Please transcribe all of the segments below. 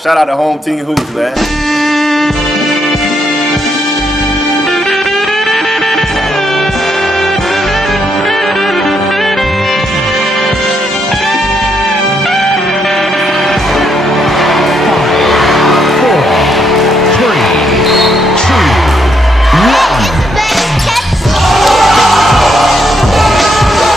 Shout out to Home Team Hoops, man.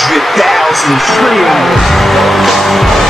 Hundred thousand streams.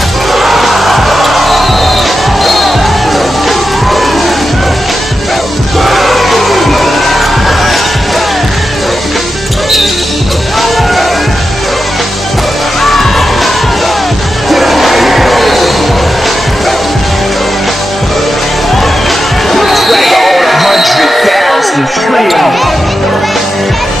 Thousand trillion. Swagger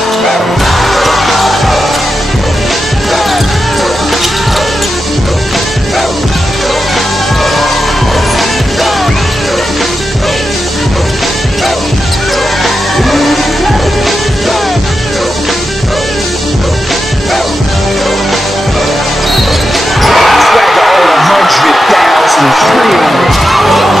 thousand trillion. Swagger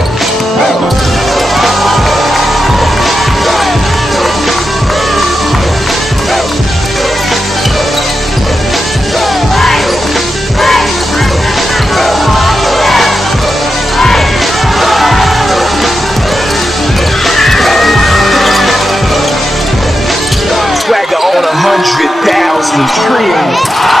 on